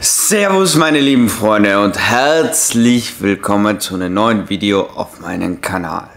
Servus meine lieben Freunde und herzlich willkommen zu einem neuen Video auf meinem Kanal.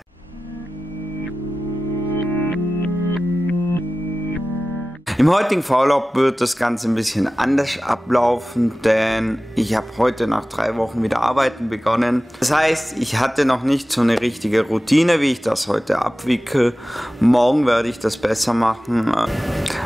Im heutigen Vorlauf wird das Ganze ein bisschen anders ablaufen, denn ich habe heute nach drei Wochen wieder arbeiten begonnen. Das heißt, ich hatte noch nicht so eine richtige Routine, wie ich das heute abwickel. Morgen werde ich das besser machen.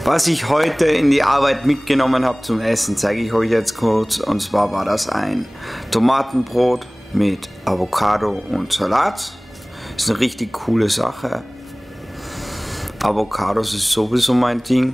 Was ich heute in die Arbeit mitgenommen habe zum Essen, zeige ich euch jetzt kurz. Und zwar war das ein Tomatenbrot mit Avocado und Salat. Ist eine richtig coole Sache. Avocados ist sowieso mein Ding.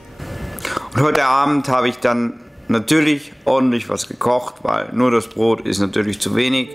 Und heute Abend habe ich dann natürlich ordentlich was gekocht, weil nur das Brot ist natürlich zu wenig.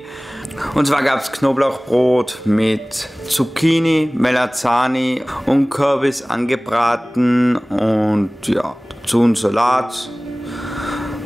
Und zwar gab es Knoblauchbrot mit Zucchini, Melazani und Kürbis angebraten und ja, dazu ein Salat.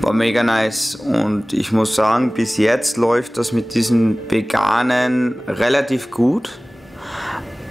War mega nice und ich muss sagen, bis jetzt läuft das mit diesen Veganen relativ gut.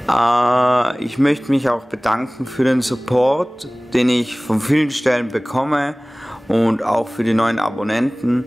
Äh, ich möchte mich auch bedanken für den Support, den ich von vielen Stellen bekomme und auch für die neuen Abonnenten.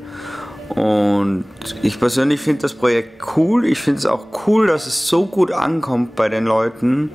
Und ich persönlich finde das Projekt cool. Ich finde es auch cool, dass es so gut ankommt bei den Leuten.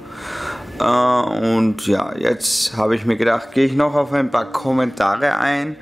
Äh, und ja, jetzt habe ich mir gedacht, gehe ich noch auf ein paar Kommentare ein.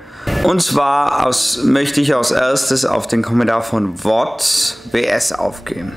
Und zwar aus, möchte ich als erstes auf den Kommentar von WOTS WS aufgeben.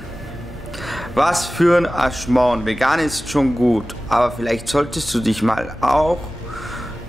Was für ein Aschmorn. Vegan ist schon gut, aber vielleicht solltest du dich mal auch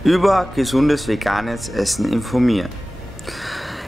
über gesundes veganes Essen informieren.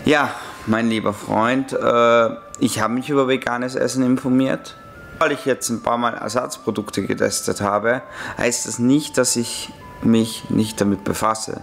Ja, mein lieber Freund, äh, ich habe mich über veganes Essen informiert. Weil ich jetzt ein paar Mal Ersatzprodukte getestet habe, heißt das nicht, dass ich mich nicht damit befasse.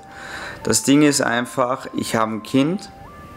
Das Ding ist einfach, ich habe ein Kind,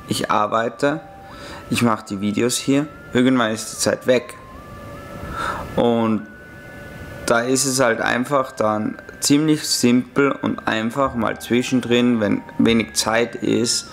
ich arbeite, ich mache die Videos hier, irgendwann ist die Zeit weg. Und da ist es halt einfach dann ziemlich simpel und einfach mal zwischendrin, wenn wenig Zeit ist,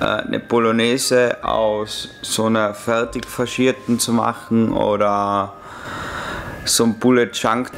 eine Bolognese aus so einer fertig faschierten zu machen oder so ein Bullet Chunk.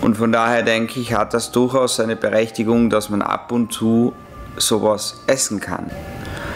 Und von daher denke ich, hat das durchaus seine Berechtigung, dass man ab und zu sowas essen kann.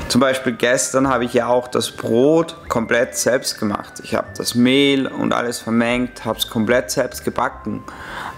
Zum Beispiel gestern habe ich ja auch das Brot komplett selbst gemacht. Ich habe das Mehl und alles vermengt, habe es komplett selbst gebacken.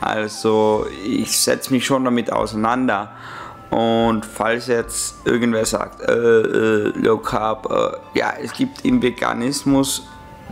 Also ich setze mich schon damit auseinander. Und falls jetzt irgendwer sagt, äh, äh, Low Carb, äh, ja, es gibt im Veganismus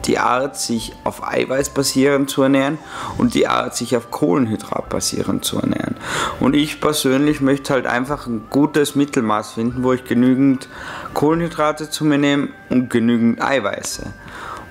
die Art, sich auf Eiweiß basierend zu ernähren und die Art, sich auf Kohlenhydrat basierend zu ernähren. Und ich persönlich möchte halt einfach ein gutes Mittelmaß finden, wo ich genügend Kohlenhydrate zu mir nehme und genügend Eiweiße.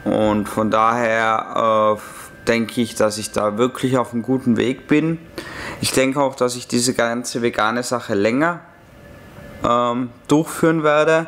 Und von daher äh, denke ich, dass ich da wirklich auf einem guten Weg bin. Ich denke auch, dass ich diese ganze vegane Sache länger ähm, durchführen werde,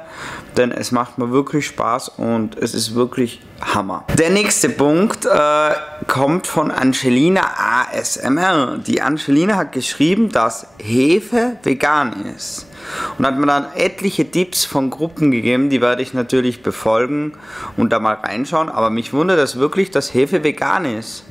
denn es macht mir wirklich Spaß und es ist wirklich Hammer. Der nächste Punkt äh, kommt von Angelina ASMR. Die Angelina hat geschrieben, dass Hefe vegan ist und hat mir dann etliche Tipps von Gruppen gegeben, die werde ich natürlich befolgen und da mal reinschauen, aber mich wundert es wirklich, dass Hefe vegan ist,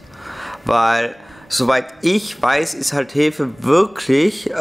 weil soweit ich weiß, ist halt Hefe wirklich äh,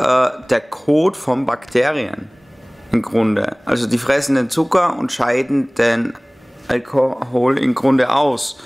der Code von Bakterien im Grunde. Also die fressen den Zucker und scheiden den Alkohol im Grunde aus.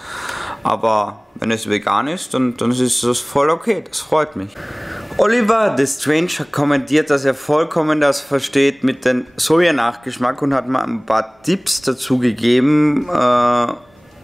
Aber wenn es vegan ist, dann, dann ist das voll okay. Das freut mich. Oliver The Strange kommentiert, dass er vollkommen das versteht mit dem Soja-Nachgeschmack und hat mal ein paar Tipps dazu gegeben. Äh,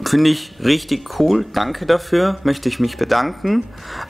Finde ich richtig cool. Danke dafür. Möchte ich mich bedanken.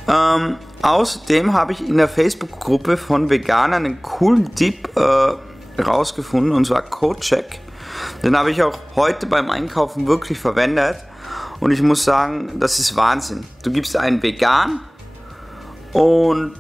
Ähm, außerdem habe ich in der Facebook-Gruppe von Veganern einen coolen Tipp äh, rausgefunden und zwar Codecheck. Den habe ich auch heute beim Einkaufen wirklich verwendet. Und ich muss sagen, das ist Wahnsinn. Du gibst einen Vegan und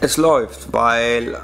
es läuft, weil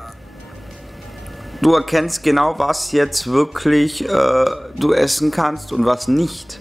du erkennst genau, was jetzt wirklich äh, du essen kannst und was nicht.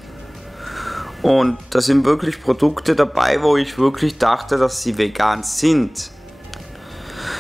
Und da sind wirklich Produkte dabei, wo ich wirklich dachte, dass sie vegan sind.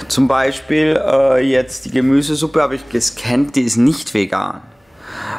Zum Beispiel äh, jetzt die Gemüsesuppe habe ich gescannt, die ist nicht vegan,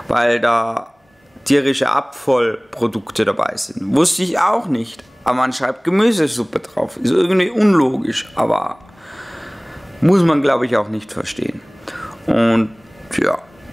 weil da tierische Abfallprodukte dabei sind. Wusste ich auch nicht, aber man schreibt Gemüsesuppe drauf. Ist irgendwie unlogisch, aber muss man glaube ich auch nicht verstehen. Und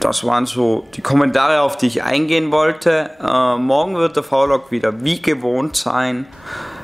das waren so die Kommentare, auf die ich eingehen wollte. Äh, morgen wird der Vlog wieder wie gewohnt sein.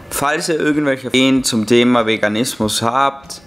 Falls ihr irgendwelche Ideen zum Thema Veganismus habt,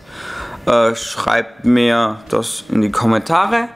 äh, schreibt mir das in die Kommentare.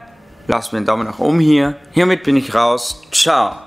Lasst mir einen Daumen nach oben hier. Hiermit bin ich raus. Ciao.